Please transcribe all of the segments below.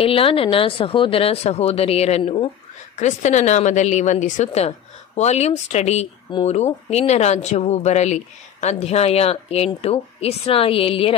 ಎಲ್ಲ ನನ್ನ ಸಹೋದರ ಸಹೋದರಿಯರನ್ನು ಕ್ರಿಸ್ತನ ನಾಮದಲ್ಲಿ ವಂದಿಸುತ್ತಾ ವಾಲ್ಯೂಮ್ ಸ್ಟಡಿ ಮೂರು, ನಿನ್ನ ರಾಜ್ಯವು ಬರಲಿ. ಅಧ್ಯಾಯ ಎಂಟು, ಇಸ್ರಾಯೇಲ್ಯರ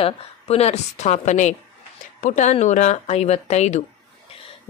ಪುನರ್ಸ್ಥಾಪನೆ. ಪುಟ ನೂರ ಐವತ್ತೈದು.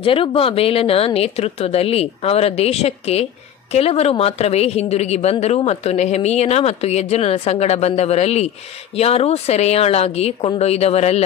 ಜರುಬ್ಬಾಬೇಲನ ನೇತೃತ್ವದಲ್ಲಿ ಅವರ ದೇಶಕ್ಕೆ ಕೆಲವರು ಮಾತ್ರವೇ ಹಿಂದಿರುಗಿ ಬಂದರು ಮತ್ತು ನೆಹಮೀಯನ ಮತ್ತು ಯಜ್ಜನನ ಸಂಗಡ ಬಂದವರಲ್ಲಿ ಯಾರೂ ಸೆರೆಯಾಳಾಗಿ ಕೊಂಡೊಯ್ದವರಲ್ಲ.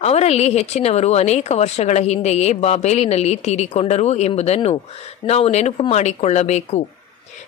ಅವರಲ್ಲಿ ಹೆಚ್ಚಿನವರು ಅನೇಕ ವರ್ಷಗಳ ಹಿಂದೆಯೇ ಬಾಬೇಲಿನಲ್ಲಿ ತೀರಿಕೊಂಡರು ಎಂಬುದನ್ನು ನಾವು ನೆನಪು ಮಾಡಿಕೊಳ್ಳಬೇಕು.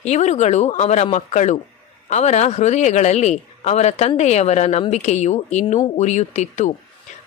ಇವರುಗಳು ಅವರ ಮಕ್ಕಳು. ಅವರ ಹೃದಯಗಳಲ್ಲಿ ಅವರ ತಂದೆಯವರ ನಂಬಿಕೆಯು ಇನ್ನೂ ಉರಿಯುತ್ತಿತ್ತು.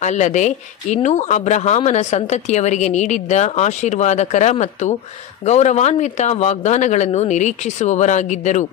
ಅಲ್ಲದೆ ಇನ್ನೂ ಅಬ್ರಹಾಮನ ಸಂತತಿಯವರಿಗೆ ನೀಡಿದ್ದ ಆಶೀರ್ವಾದಕರ ಮತ್ತು ಗೌರವಾನ್ವಿತ ವಾಗ್ದಾನಗಳನ್ನು ನಿರೀಕ್ಷಿಸುವವರಾಗಿದ್ದರು.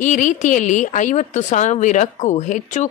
ಈ ರೀತಿಯಲ್ಲಿ ಐವತ್ತು ಸಾವಿರಕ್ಕೂ ಹೆಚ್ಚು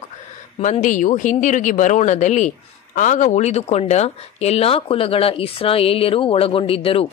ಮಂದಿಯು ಹಿಂದಿರುಗಿ ಬರೋಣದಲ್ಲಿ ಆಗ ಉಳಿದುಕೊಂಡ ಎಲ್ಲಾ ಕುಲಗಳ ಇಸ್ರಾಯೇಲ್ಯರೂ ಒಳಗೊಂಡಿದ್ದರು.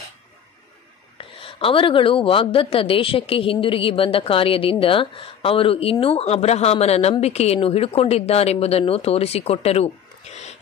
ಅವರುಗಳು ವಾಗ್ದತ್ತ ದೇಶಕ್ಕೆ ಹಿಂದಿರುಗಿ ಬಂದ ಕಾರ್ಯದಿಂದ ಅವರು ಇನ್ನೂ ಅಬ್ರಹಾಮನ ನಂಬಿಕೆಯನ್ನು ಹಿಡ್ಕೊಂಡಿದ್ದಾರೆಂಬುದನ್ನು ತೋರಿಸಿಕೊಟ್ಟರು.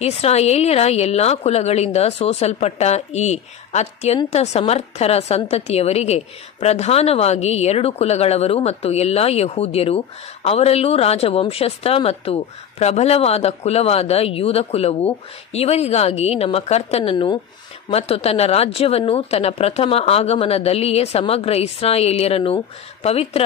ಇಸ್ರಾಯೇಲ್ಯರ ಎಲ್ಲಾ ಕುಲಗಳಿಂದ ಸೋಸಲ್ಪಟ್ಟ ಈ ಅತ್ಯಂತ ಸಮರ್ಥರ ಸಂತತಿಯವರಿಗೆ ಪ್ರಧಾನವಾಗಿ ಎರಡು ಕುಲಗಳವರು ಮತ್ತು ಎಲ್ಲಾ ಯಹೂದ್ಯರು, ಅವರಲ್ಲೂ ರಾಜವಂಶಸ್ಥ ಮತ್ತು ಪ್ರಬಲವಾದ ಕುಲವಾದ ಯೂದ ಕುಲವು, ಇವರಿಗಾಗಿ ನಮ್ಮ ಕರ್ತನನ್ನು ಮತ್ತು ತನ್ನ ರಾಜ್ಯವನ್ನು ತನ್ನ ಪ್ರಥಮ ಆಗಮನದಲ್ಲಿಯೇ ಸಮಗ್ರ ಇಸ್ರಾಯೇಲಿಯರನ್ನು ಪವಿತ್ರ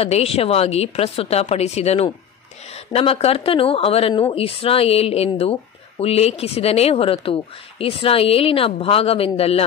ದೇಶವಾಗಿ ಪ್ರಸ್ತುತಪಡಿಸಿದನು. ನಮ್ಮ ಕರ್ತನು ಅವರನ್ನು ಇಸ್ರಾಯೇಲ್ ಎಂದು ಉಲ್ಲೇಖಿಸಿದನೇ ಹೊರತು ಇಸ್ರಾಯೇಲಿನ ಭಾಗವೆಂದಲ್ಲ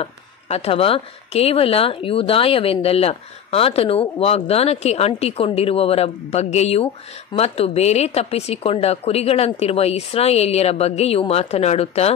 ಅಥವಾ ಕೇವಲ ಯೂದಾಯವೆಂದಲ್ಲ. ಆತನು ವಾಗ್ದಾನಕ್ಕೆ ಅಂಟಿಕೊಂಡಿರುವವರ ಬಗ್ಗೆಯೂ ಮತ್ತು ಬೇರೆ ತಪ್ಪಿಸಿಕೊಂಡ ಕುರಿಗಳಂತಿರುವ ಇಸ್ರಾಯೇಲಿಯರ ಬಗ್ಗೆಯೂ ಮಾತನಾಡುತ್ತಾ,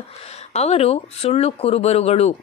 ಅವರು ಸುಳ್ಳು ಕುರುಬರುಗಳು.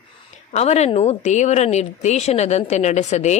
ಅವರನ್ನು ದೇವರ ನಿರ್ದೇಶನದಂತೆ ನಡೆಸದೆ,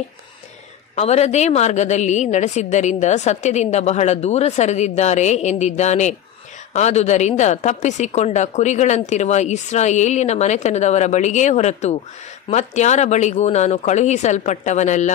ಅವರದೇ ಮಾರ್ಗದಲ್ಲಿ ನಡೆಸಿದ್ದರಿಂದ ಸತ್ಯದಿಂದ ಬಹಳ ದೂರ ಸರಿದಿದ್ದಾರೆ ಎಂದಿದ್ದಾನೆ. ಆದುದರಿಂದ ತಪ್ಪಿಸಿಕೊಂಡ ಕುರಿಗಳಂತಿರುವ ಇಸ್ರಾಯೇಲಿನ ಮನೆತನದವರ ಬಳಿಗೇ ಹೊರತು ಮತ್ಯಾರ ಬಳಿಗೂ ನಾನು ಕಳುಹಿಸಲ್ಪಟ್ಟವನಲ್ಲ.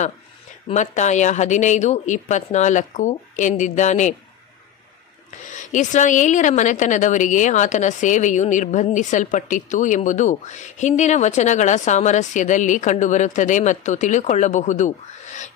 ಮತ್ತಾಯ ಹದಿನೈದು, ಇಪ್ಪತ್ನಾಲ್ಕು ಎಂದಿದ್ದಾನೆ. ಇಸ್ರಾಯೇಲ್ಯರ ಮನೆತನದವರಿಗೆ ಆತನ ಸೇವೆಯು ನಿರ್ಬಂಧಿಸಲ್ಪಟ್ಟಿತ್ತು ಎಂಬುದು ಹಿಂದಿನ ವಚನಗಳ ಸಾಮರಸ್ಯದಲ್ಲಿ ಕಂಡುಬರುತ್ತದೆ ಮತ್ತು ತಿಳಿಕೊಳ್ಳಬಹುದು.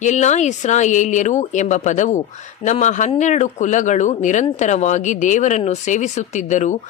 ಎಲ್ಲ ಇಸ್ರಾಯೇಲ್ಯರು ಎಂಬ ಪದವು ನಮ್ಮ ಹನ್ನೆರಡು ಕುಲಗಳು ನಿರಂತರವಾಗಿ ದೇವರನ್ನು ಸೇವಿಸುತ್ತಿದ್ದರು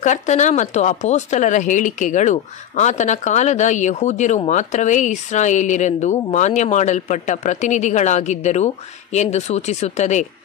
ಕರ್ತನ ಮತ್ತು ಅಪೋಸ್ತಲರ ಹೇಳಿಕೆಗಳು ಆತನ ಕಾಲದ ಯಹೂದ್ಯರು ಮಾತ್ರವೇ ಇಸ್ರಾಯೇಲಿರೆಂದು ಮಾನ್ಯ ಮಾಡಲ್ಪಟ್ಟ ಪ್ರತಿನಿಧಿಗಳಾಗಿದ್ದರು ಎಂದು ಸೂಚಿಸುತ್ತದೆ.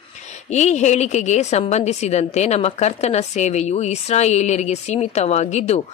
ಈ ಹೇಳಿಕೆಗೆ ಸಂಬಂಧಿಸಿದಂತೆ ನಮ್ಮ ಕರ್ತನ ಸೇವೆಯು ಇಸ್ರಾಯೇಲಿಯರಿಗೆ ಸೀಮಿತವಾಗಿದ್ದು,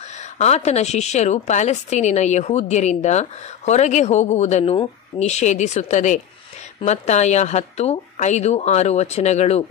ಆತನ ಶಿಷ್ಯರು ಪ್ಯಾಲೆಸ್ತೀನಿನ ಯಹೂದ್ಯರಿಂದ ಹೊರಗೆ ಹೋಗುವುದನ್ನು ನಿಷೇಧಿಸುತ್ತದೆ. ಮತ್ತಾಯ ಹತ್ತು, ಐದು, ಆರು ವಚನಗಳು.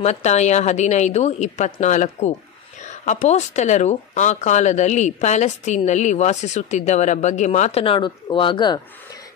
ಮತ್ತಾಯ ಹದಿನೈದು, ಇಪ್ಪತ್ನಾಲ್ಕು. ಅಪೋಸ್ತಲರು ಆ ಕಾಲದಲ್ಲಿ ಪ್ಯಾಲೆಸ್ತೀನ್ನಲ್ಲಿ ವಾಸಿಸುತ್ತಿದ್ದವರ ಬಗ್ಗೆ ಮಾತನಾಡುವಾಗ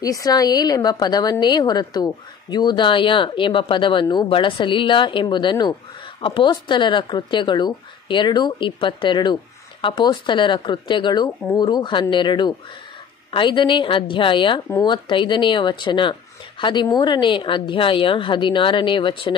ಇಸ್ರಾಯೇಲ್ ಎಂಬ ಪದವನ್ನೇ ಹೊರತು ಯೂದಾಯ ಎಂಬ ಪದವನ್ನು ಬಳಸಲಿಲ್ಲ ಎಂಬುದನ್ನು ಅಪೋಸ್ತಲರ ಕೃತ್ಯಗಳು ಎರಡು ಇಪ್ಪತ್ತೆರಡು. ಅಪೋಸ್ತಲರ ಕೃತ್ಯಗಳು ಮೂರು ಹನ್ನೆರಡು. ಐದನೇ ಅಧ್ಯಾಯ ಮೂವತ್ತೈದನೆಯ ವಚನ. ಹದಿಮೂರನೇ ಅಧ್ಯಾಯ ಹದಿನಾರನೇ ವಚನ.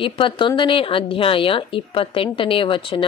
ಇಪ್ಪತ್ತೊಂದನೇ ಅಧ್ಯಾಯ ಇಪ್ಪತ್ತೆಂಟನೇ ವಚನ.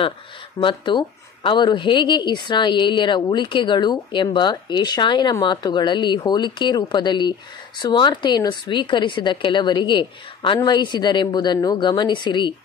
ಮತ್ತು ಅವರು ಹೇಗೆ ಇಸ್ರಾಯೇಲ್ಯರ ಉಳಿಕೆಗಳು ಎಂಬ ಏಷಾಯನ ಮಾತುಗಳಲ್ಲಿ ಹೋಲಿಕೆ ರೂಪದಲ್ಲಿ ಸುವಾರ್ತೆಯನ್ನು ಸ್ವೀಕರಿಸಿದ ಕೆಲವರಿಗೆ ಅನ್ವಯಿಸಿದರೆಂಬುದನ್ನು ಗಮನಿಸಿರಿ.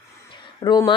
ರೋಮ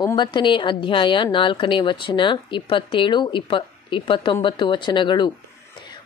ಒಂಬತ್ತನೇ ಅಧ್ಯಾಯ ನಾಲ್ಕನೇ ವಚನ, ಇಪ್ಪತ್ತೇಳು, ಇಪ್ಪ, ಇಪ್ಪತ್ತೊಂಬತ್ತು ವಚನಗಳು,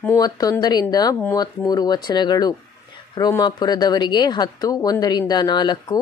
ಮೂವತ್ತೊಂದರಿಂದ ಮೂವತ್ತ್ಮೂರು ವಚನಗಳು. ರೋಮಾಪುರದವರಿಗೆ ಹತ್ತು, ಒಂದರಿಂದ ನಾಲ್ಕು,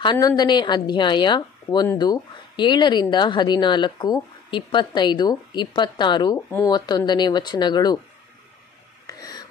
ಹನ್ನೊಂದನೇ ಅಧ್ಯಾಯ ಒಂದು, ಏಳರಿಂದ ಹದಿನಾಲ್ಕು ಇಪ್ಪತ್ತೈದು, ಇಪ್ಪತ್ತಾರು, ಮೂವತ್ತೊಂದನೇ ವಚನಗಳು.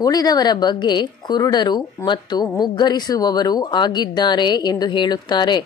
ಉಳಿದವರ ಬಗ್ಗೆ ಕುರುಡರು ಮತ್ತು ಮುಗ್ಗರಿಸುವವರು ಆಗಿದ್ದಾರೆ ಎಂದು ಹೇಳುತ್ತಾರೆ.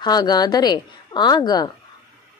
ಹಾಗಾದರೆ ಆಗ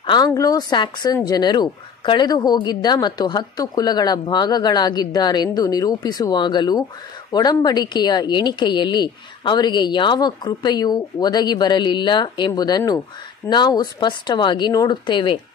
ಆಂಗ್ಲೋ ಸ್ಯಾಕ್ಸನ್ ಜನರು ಕಳೆದು ಹೋಗಿದ್ದ ಮತ್ತು ಹತ್ತು ಕುಲಗಳ ಭಾಗಗಳಾಗಿದ್ದಾರೆಂದು ನಿರೂಪಿಸುವಾಗಲೂ ಒಡಂಬಡಿಕೆಯ ಎಣಿಕೆಯಲ್ಲಿ ಅವರಿಗೆ ಯಾವ ಕೃಪೆಯೂ ಒದಗಿ ಬರಲಿಲ್ಲ ಎಂಬುದನ್ನು ನಾವು ಸ್ಪಷ್ಟವಾಗಿ ನೋಡುತ್ತೇವೆ.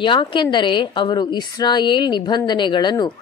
ಯಾಕೆಂದರೆ ಅವರು ಇಸ್ರಾಯೇಲ್ ನಿಬಂಧನೆಗಳನ್ನು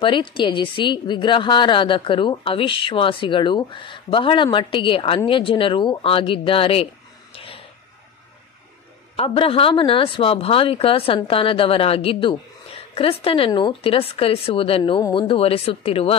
ಪರಿತ್ಯಜಿಸಿ ವಿಗ್ರಹಾರಾಧಕರು, ಅವಿಶ್ವಾಸಿಗಳು, ಬಹಳ ಮಟ್ಟಿಗೆ ಅನ್ಯಜನರೂ ಆಗಿದ್ದಾರೆ. ಅಬ್ರಹಾಮನ ಸ್ವಾಭಾವಿಕ ಸಂತಾನದವರಾಗಿದ್ದು, ಕ್ರಿಸ್ತನನ್ನು ತಿರಸ್ಕರಿಸುವುದನ್ನು ಮುಂದುವರಿಸುತ್ತಿರುವ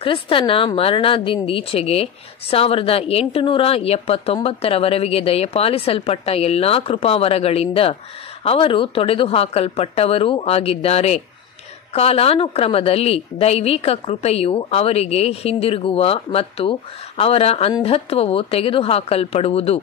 ಕ್ರಿಸ್ತನ ಮರಣದಿಂದೀಚೆಗೆ ಸಾವಿರದ ಎಂಟುನೂರ ಎಪ್ಪತ್ತೊಂಬತ್ತರವರೆಗೆ ದಯಪಾಲಿಸಲ್ಪಟ್ಟ ಎಲ್ಲಾ ಕೃಪಾವರಗಳಿಂದ ಅವರು ತೊಡೆದುಹಾಕಲ್ಪಟ್ಟವರೂ ಆಗಿದ್ದಾರೆ. ಕಾಲಾನುಕ್ರಮದಲ್ಲಿ ದೈವಿಕ ಕೃಪೆಯು ಅವರಿಗೆ ಹಿಂದಿರುಗುವ ಮತ್ತು ಅವರ ಅಂಧತ್ವವು ತೆಗೆದುಹಾಕಲ್ಪಡುವುದು.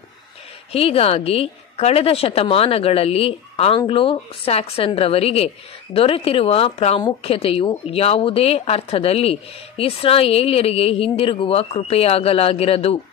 ಹೀಗಾಗಿ ಕಳೆದ ಶತಮಾನಗಳಲ್ಲಿ ಆಂಗ್ಲೋ ಸ್ಯಾಕ್ಸನ್ರವರಿಗೆ ದೊರೆತಿರುವ ಪ್ರಾಮುಖ್ಯತೆಯು ಯಾವುದೇ ಅರ್ಥದಲ್ಲಿ ಇಸ್ರಾಯೇಲ್ಯರಿಗೆ ಹಿಂದಿರುಗುವ ಕೃಪೆಯಾಗಲಾಗಿರದು.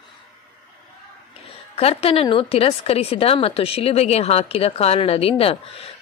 ಕರ್ತನನ್ನು ತಿರಸ್ಕರಿಸಿದ ಮತ್ತು ಶಿಲುಬೆಗೆ ಹಾಕಿದ ಕಾರಣದಿಂದ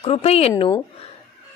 ಕೃಪೆಯನ್ನು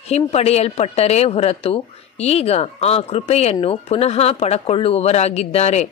ಹಿಂಪಡೆಯಲ್ಪಟ್ಟರೇ ಹೊರತು ಈಗ ಆ ಕೃಪೆಯನ್ನು ಪುನಃ ಪಡಕೊಳ್ಳುವವರಾಗಿದ್ದಾರೆ.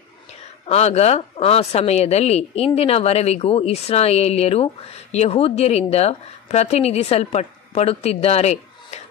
ಆಗ ಆ ಸಮಯದಲ್ಲಿ ಇಂದಿನವರೆವಿಗೂ ಇಸ್ರಾಯೇಲ್ಯರು ಯಹೂದ್ಯರಿಂದ ಪ್ರತಿನಿಧಿಸಲ್ಪಡುತ್ತಿದ್ದಾರೆ.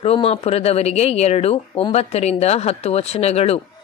ರೋಮಾಪುರದವರಿಗೆ ಎರಡು, ಒಂಬತ್ತರಿಂದ ಹತ್ತು ವಚನಗಳು.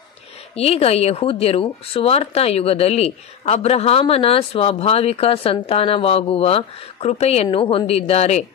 ಈಗ ಯಹೂದ್ಯರು ಸುವಾರ್ಥ ಯುಗದಲ್ಲಿ ಅಬ್ರಹಾಮನ ಸ್ವಾಭಾವಿಕ ಸಂತಾನವಾಗುವ ಕೃಪೆಯನ್ನು ಹೊಂದಿದ್ದಾರೆ.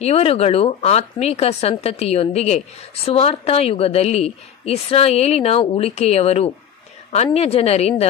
ಇವರುಗಳು ಆತ್ಮೀಕ ಸಂತತಿಯೊಂದಿಗೆ ಸುವಾರ್ಥ ಯುಗದಲ್ಲಿ ಇಸ್ರಾಯೇಲಿನ ಉಳಿಕೆಯವರು. ಅನ್ಯ ಜನರಿಂದ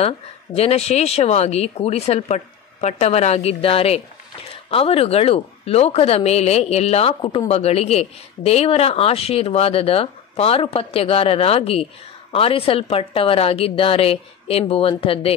ಜನಶೇಷವಾಗಿ ಕೂಡಿಸಲ್ಪಟ್ಟವರಾಗಿದ್ದಾರೆ. ಅವರುಗಳು ಲೋಕದ ಮೇಲೆ ಎಲ್ಲ ಕುಟುಂಬಗಳಿಗೆ ದೇವರ ಆಶೀರ್ವಾದದ ಪಾರುಪತ್ಯಗಾರರಾಗಿ ಆರಿಸಲ್ಪಟ್ಟವರಾಗಿದ್ದಾರೆ ಎಂಬುವಂಥದ್ದೇ.